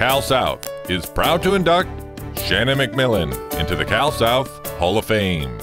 Cal South is proud to induct Shannon MacMillan into the Cal South Hall of Fame.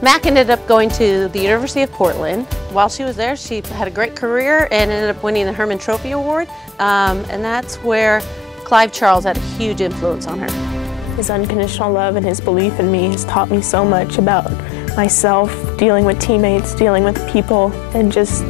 Mac ended up going to the University of Portland. While she was there, she had a great career and ended up winning the Hermann Trophy Award. Um, and that's where Clive Charles had a huge influence on her. His unconditional love and his belief in me has taught me so much about myself, dealing with teammates, dealing with people, and just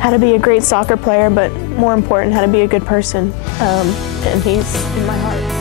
how to be a great soccer player, but more important, how to be a good person. Um, and he's in my heart.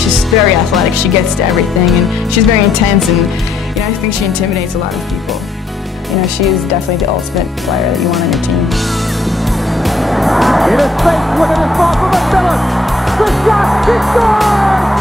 She's very athletic. She gets to everything, and she's very intense. And you know, I think she intimidates a lot of people. You know, she is definitely the ultimate player that you want on your team. In a space, look at this ball from MacMillan. The shot, he scores!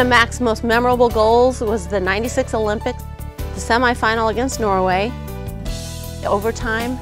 Of Mac's most memorable goals was the 96 Olympics, the semifinal against Norway. Overtime,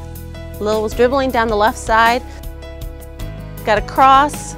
Lil was dribbling down the left side, got a cross,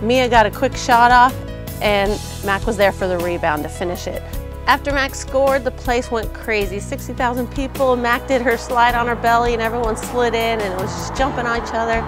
Mia got a quick shot off, and Mac was there for the rebound to finish it. After Mac scored, the place went crazy. 60,000 people, Mac did her slide on her belly and everyone slid in and it was just jumping on each other.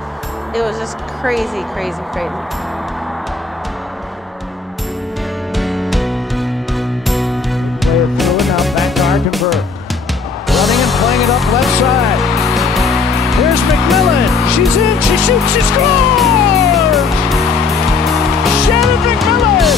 It was just crazy, crazy, crazy. Player through now back Arkenberg. Running and playing it up left side. Here's MacMillan. She's in. She shoots. She scores! Shannon MacMillan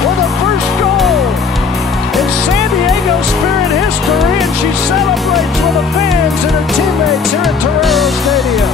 for the first goal in San Diego Spirit history, and she celebrates with the fans and her teammates here at Torero Stadium.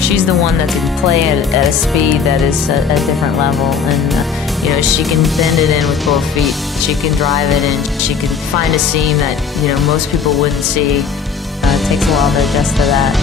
She's the one that can play at, at a speed that is a, a different level, and uh, you know she can bend it in with both feet. She can drive it in. She can find a seam that you know most people wouldn't see. Uh, it takes a while to adjust to that.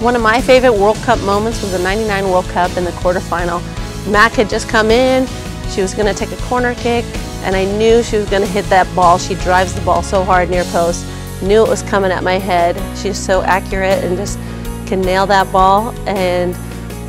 One of my favorite World Cup moments was the 99 World Cup in the quarterfinal. Mac had just come in, she was going to take a corner kick, and I knew she was going to hit that ball. She drives the ball so hard near post, knew it was coming at my head. She's so accurate and just can nail that ball, and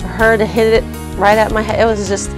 for her to hit it right at my head, it was just,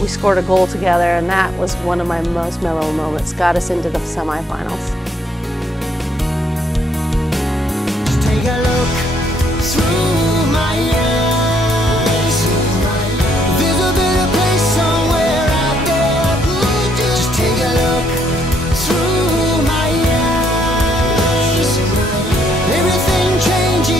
we scored a goal together, and that was one of my most memorable moments. Got us into the semifinals.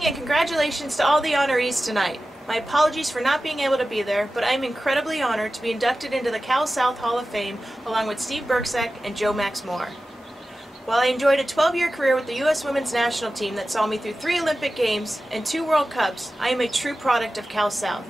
Evening and congratulations to all the honorees tonight. My apologies for not being able to be there, but I am incredibly honored to be inducted into the Cal South Hall of Fame along with Steve Berksack and Joe Max Moore. While I enjoyed a 12-year career with the U.S. women's national team that saw me through three Olympic Games and two World Cups, I am a true product of Cal South.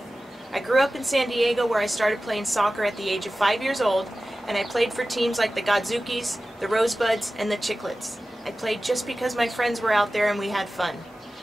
I grew up in San Diego where I started playing soccer at the age of five years old, and I played for teams like the Godzukis, the Rosebuds, and the Chicklets. I played just because my friends were out there and we had fun.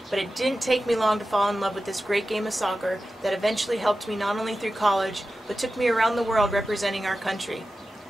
But it didn't take me long to fall in love with this great game of soccer that eventually helped me not only through college, but took me around the world representing our country.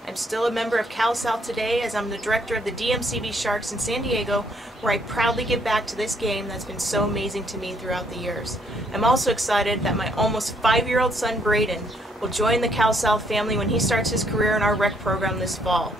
I'm still a member of Cal South today as I'm the director of the DMCV Sharks in San Diego, where I proudly give back to this game that's been so amazing to me throughout the years. I'm also excited that my almost five-year-old son Braden will join the Cal South family when he starts his career in our rec program this fall.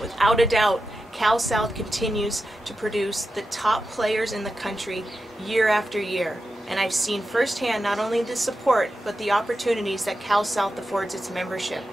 Without a doubt, Cal South continues to produce the top players in the country year after year. And I've seen firsthand not only the support, but the opportunities that Cal South affords its membership.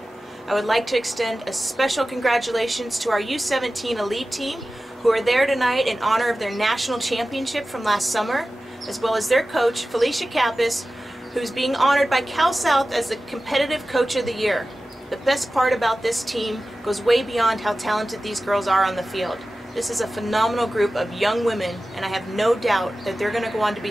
I would like to extend a special congratulations to our U17 elite team who are there tonight in honor of their national championship from last summer, as well as their coach, Felicia Kappas, who's being honored by Cal South as the Competitive Coach of the Year. The best part about this team goes way beyond how talented these girls are on the field. This is a phenomenal group of young women, and I have no doubt that they're going to go on to be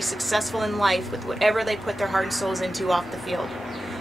successful in life with whatever they put their heart and souls into off the field.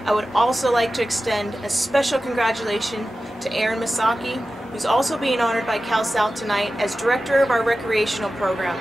I would also like to extend a special congratulation to Erin Masaki, who's also being honored by Cal South tonight as director of our recreational program.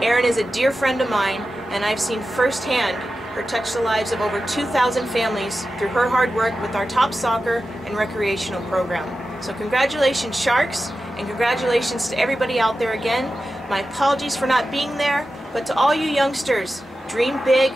Erin is a dear friend of mine, and I've seen firsthand touched the lives of over 2,000 families through her hard work with our top soccer and recreational program. So congratulations, Sharks, and congratulations to everybody out there again. My apologies for not being there, but to all you youngsters, dream big,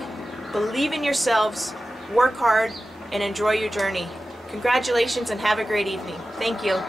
believe in yourselves, work hard, and enjoy your journey. Congratulations and have a great evening. Thank you.